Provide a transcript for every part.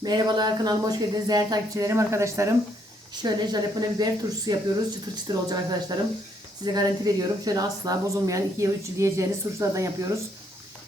Merhabalar kanalıma hoş geldiniz değerli takipçilerim arkadaşlarım. Şöyle jalapeno biber turşusu yapıyoruz. Çıtır çıtır olacak arkadaşlarım. Size garanti veriyorum. Şöyle asla bozulmayan 2 yıl 3 yıl yiyeceğiniz turşulardan yapıyoruz.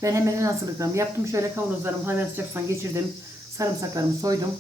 Ben hemen en hazırlıklarımı yaptım. Şöyle kavanozlarımı hemen sıcak sudan geçirdim. Sarımsaklarımı soydum.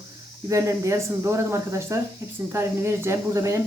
Biberlerin de yarısını doğradım arkadaşlar. Hepsinin tarifini vereceğim. Burada benim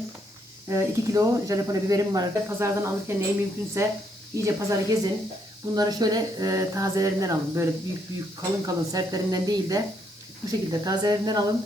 2 kilo jalapeno biberim var. Pazardan alırken neyi mümkünse iyice pazarı gezin. Bunları şöyle e, tazelerinden alın. Böyle büyük büyük kalın kalın sertlerinden değil de bu şekilde tazelerinden alın.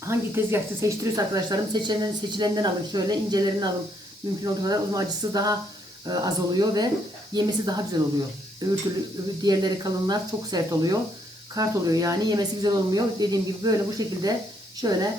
Hangi tezgahçı seçtiriyorsa arkadaşlarım seçilenden, seçilenden alın. Şöyle incelerinden alın. Mümkün olduğu kadar zaman acısı daha e, az oluyor ve yemesi daha güzel oluyor. Öbür türlü öbür diğerleri kalınlar çok sert oluyor. Kart oluyor yani yemesi güzel olmuyor. Dediğim gibi böyle bu şekilde şöyle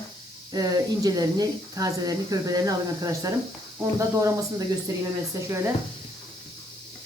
e, incelerini, tazelerini, körbelerini alın arkadaşlarım. Onu da doğramasını da göstereyim hemen size şöyle.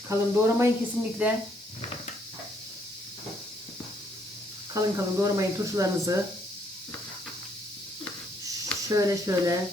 Kalın doğramayın kesinlikle. Kalın kalın doğramayın turşularınızı. Şöyle şöyle.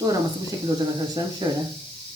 Doğraması bu şekilde olacak arkadaşlar. Şöyle.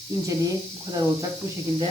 inceliği bu kadar olacak. Bu şekilde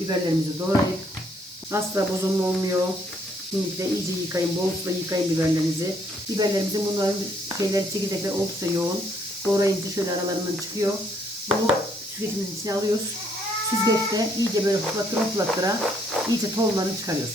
biberlerimizi doğrayıp asla bozulma olmuyor. Şimdi de iyice yıkayın. Bol suda yıkayın biberlerinizi. Biberlerimizin bunların şeyleri çekirdekleri oldukça yoğun. Doğrayınca şöyle aralarından çıkıyor. Bunu süzgecimizin içine alıyoruz. Süzgeçte iyice böyle hoplattıra hoplattıra iyice tohumlarını çıkarıyoruz.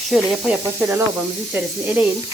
Şöyle yapa yapa şöyle lavabomuzun içerisine eleyin.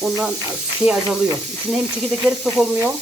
Ondan şey azalıyor. İçinde hem çekirdekleri çok olmuyor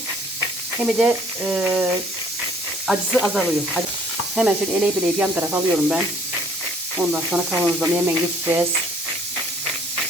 hem de e, acısı azalıyor. Hemen şöyle eleyip eleyip yan tarafa alıyorum ben. Ondan sonra kavanozdan hemen geçeceğiz.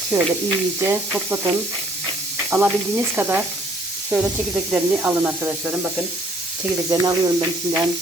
Şöyle iyice toplatın. Alabildiğiniz kadar şöyle çekirdeklerini alın arkadaşlarım. Bakın çekirdeklerini alıyorum ben içinden.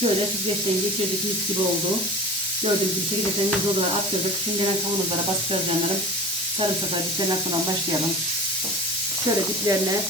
Şöyle süzgeçten geçirdik mis gibi oldu. Gördüğünüz gibi çekirdeklerini olarak attırdık. Şimdi hemen kavanozlara basacağız canlarım. Sarımsaklar diplerine falan başlayalım. Şöyle diplerine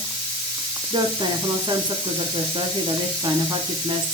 4 tane falan sarımsak koyacağız arkadaşlar. Şöyle 5 tane fark etmez.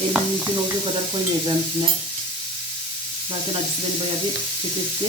Elim mümkün olduğu kadar koymayacağım içine. Zaten acısı beni bayağı bir kötüttü.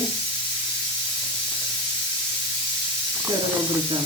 Şöyle dolduracağım.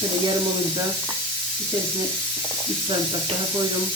Şöyle yarım olunca içerisine 3 sarımsak daha koydum.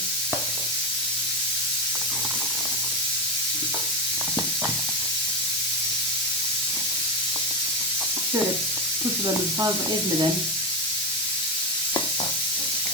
Şöyle turşularımızı fazla ezmeden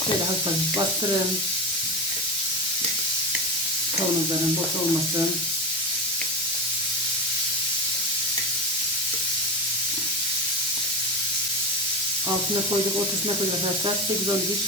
şöyle hafif hafif bastırın. Kavanozların boş olmasın. Altına koyduk, ortasına koyduk arkadaşlar. 8-10 diş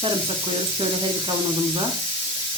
sarımsak koyuyoruz şöyle her bir kavanozumuza.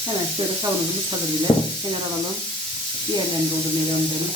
Hemen şöyle kavanozumuz hazır bile. Kenar alalım. Diğerlerini doldurmaya devam edelim.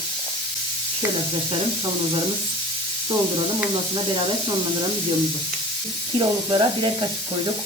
Şöyle arkadaşlarım kavanozlarımız dolduralım. Ondan sonra beraber sonlandıralım videomuzu. Kiloluklara birer kaşık koyduk.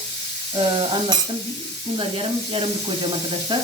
Ee, anlattım. Bunlar yarım yarımlık koyacağım arkadaşlar.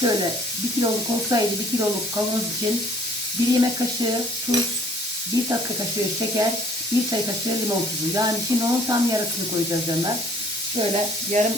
Şöyle bir kiloluk olsaydı bir kiloluk kavanoz için bir yemek kaşığı tuz, bir tatlı kaşığı şeker, bir çay kaşığı limon tuzu. Yani şimdi onun tam yarısını koyacağız canlar. Şöyle yarım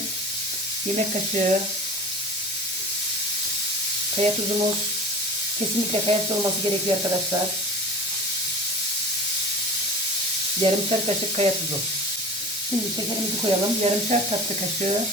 yemek kaşığı kaya tuzumuz. Kesinlikle kaya tuzu olması gerekiyor arkadaşlar. Yarımşar kaşık kaya tuzu. Şimdi şekerimizi koyalım. Yarımşar tatlı kaşığı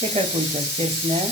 şeker koyacağız içerisine.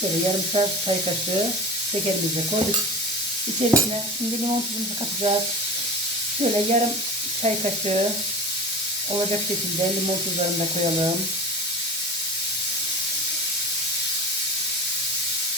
Şöyle yarımşar çay kaşığı şekerimizi koyduk. İçerisine şimdi limon tuzumuzu katacağız. Şöyle yarım çay kaşığı olacak şekilde limon tuzlarını da koyalım.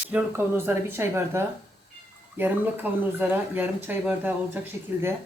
Kiloluk kavanozlara bir çay bardağı, yarımlık kavanozlara yarım çay bardağı olacak şekilde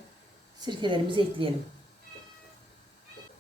sirkelerimizi ekleyelim.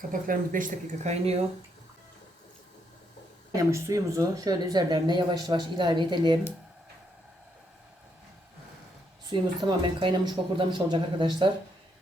Kapaklarımız 5 dakika kaynıyor. Kaynamış suyumuzu şöyle üzerlerine yavaş yavaş ilave edelim. Suyumuz tamamen kaynamış, fokurdamış olacak arkadaşlar.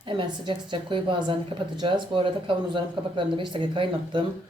Hemen sıcak sıcak koyup ağızlarını kapatacağız. Bu arada kavanozların kapaklarını 5 dakika kaynattım.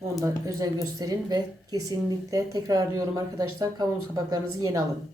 Onu da özel gösterin ve kesinlikle tekrarlıyorum arkadaşlar. Kavanoz kapaklarınızı yeni alın.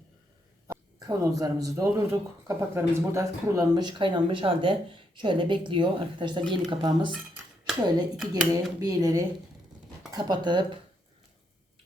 Kavanozlarımızı doldurduk. Kapaklarımız burada kurulanmış, kaynanmış halde şöyle bekliyor arkadaşlar. Yeni kapağımız. Şöyle iki geri bir ileri kapatıp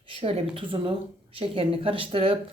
şöyle bir tuzunu, şekerini karıştırıp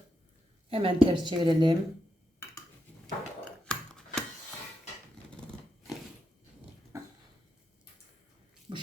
hemen ters çevirelim.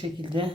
Şekilde.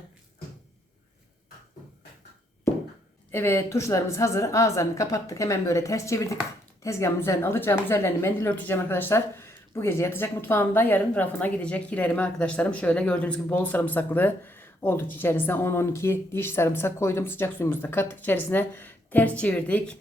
Evet turşularımız hazır. Ağızlarını kapattık. Hemen böyle ters çevirdik. Tezgahın üzerine alacağım. Üzerlerini mendil örteceğim arkadaşlar. Bu gece yatacak mutfağımda. Yarın rafına gidecek kilerime arkadaşlarım. Şöyle gördüğünüz gibi bol sarımsaklı oldukça içerisine 10-12 diş sarımsak koydum. Sıcak suyumuzda kattık içerisine. Ters çevirdik.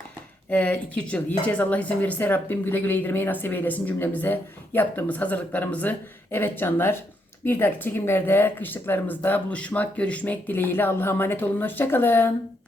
2-3 yıl yiyeceğiz. Allah izin verirse Rabbim güle güle yedirmeyi nasip eylesin cümlemize. Yaptığımız hazırlıklarımızı. Evet canlar. Bir dahaki çekimlerde, kışlıklarımızda buluşmak, görüşmek dileğiyle Allah'a emanet olun. Hoşçakalın.